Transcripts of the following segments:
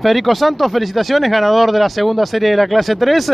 Federico Santos, felicitaciones, ganador de la segunda serie de la clase 3.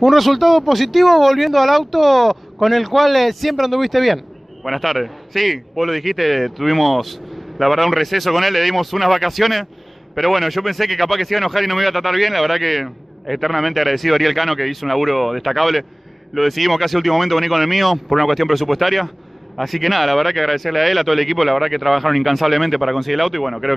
Un resultado positivo volviendo al auto con el cual eh, siempre anduviste bien. Buenas tardes. Sí, vos lo dijiste, tuvimos la verdad un receso con él, le dimos unas vacaciones, pero bueno, yo pensé que capaz que se iba a enojar y no me iba a tratar bien, la verdad que eternamente agradecido a Ariel Cano que hizo un laburo destacable. Lo decidimos casi último momento venir con el mío por una cuestión presupuestaria. Así que nada, la verdad que agradecerle a él, a todo el equipo, la verdad que trabajaron incansablemente para conseguir el auto y bueno, creo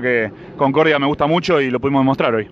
que Concordia me gusta mucho y lo pudimos demostrar hoy.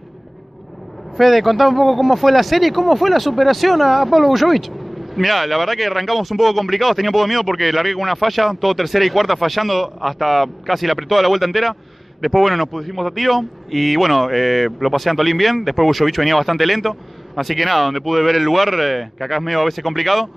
Fede, contame un poco cómo fue la serie y cómo fue la superación a Pablo Bujovic. Mirá, la verdad que arrancamos un poco complicados, tenía un poco de miedo porque largué con una falla, todo tercera y cuarta fallando hasta casi la, toda la vuelta entera. Después, bueno, nos pusimos a tiro y bueno, eh, lo pasé a Antolín bien. Después Bujovic venía bastante lento. Así que nada, donde pude ver el lugar, eh, que acá es medio a veces complicado,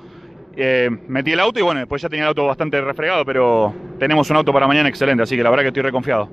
eh, metí el auto y bueno, después ya tenía el auto bastante refregado, pero tenemos un auto para mañana excelente, así que la verdad que estoy reconfiado.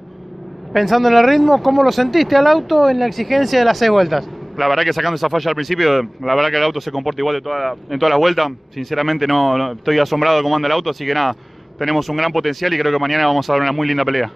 Pensando en el ritmo, ¿cómo lo sentiste al auto en la exigencia de las seis vueltas? La verdad que sacando esa falla al principio, la verdad que el auto se comporta igual de toda en todas las vueltas. Sinceramente no, no, estoy asombrado de cómo anda el auto, así que nada, tenemos un gran potencial y creo que mañana vamos a dar una muy linda pelea.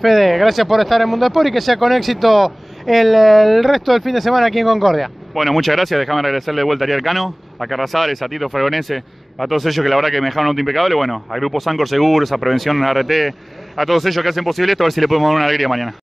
Fede, gracias por estar en Mundo Sport y que sea con éxito el, el resto del fin de semana aquí en Concordia. Bueno, muchas gracias. Déjame agradecerle de vuelta a Ariel Cano, a Carrasales, a Tito Fregonese, a todos ellos que la verdad que me dejaron un auto impecable. Bueno, al grupo Sancor Seguros, a Prevención RT, a todos ellos que hacen posible esto, a ver si le podemos dar una alegría mañana.